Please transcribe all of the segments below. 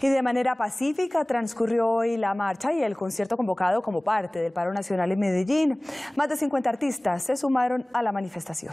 Y de manera pacífica transcurrió hoy la marcha y el concierto convocado como parte del paro nacional en Medellín. Más de 50 artistas se sumaron a la manifestación.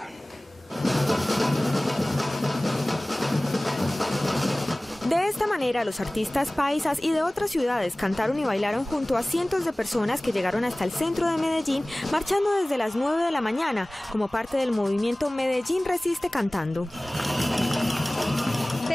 De esta manera, los artistas paisas y de otras ciudades cantaron y bailaron junto a cientos de personas que llegaron hasta el centro de Medellín, marchando desde las 9 de la mañana, como parte del movimiento Medellín Resiste Cantando.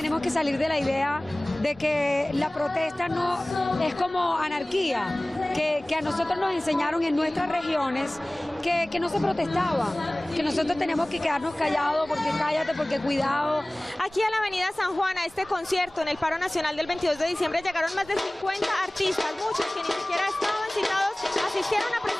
Tenemos que salir de la idea de que la protesta no es como anarquía, que, que a nosotros nos enseñaron en nuestras regiones que, que, no se protestaba, que nosotros tenemos que quedarnos callados porque cállate, porque cuidado. Aquí a la avenida San Juan, a este concierto en el paro nacional del 22 de diciembre, llegaron más de 50 artistas, muchos que ni siquiera estaban citados, asistieron a presentarse.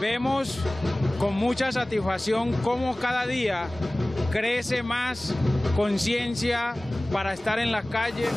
Vemos con mucha satisfacción cómo cada día crece más conciencia para estar en las calles.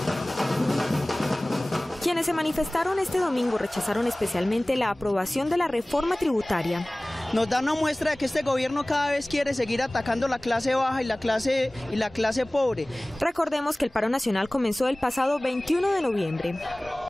Quienes se manifestaron este domingo rechazaron especialmente la aprobación de la reforma tributaria. Nos da una muestra de que este gobierno cada vez quiere seguir atacando la clase baja y la clase, y la clase pobre. Recordemos que el paro nacional comenzó el pasado 21 de noviembre.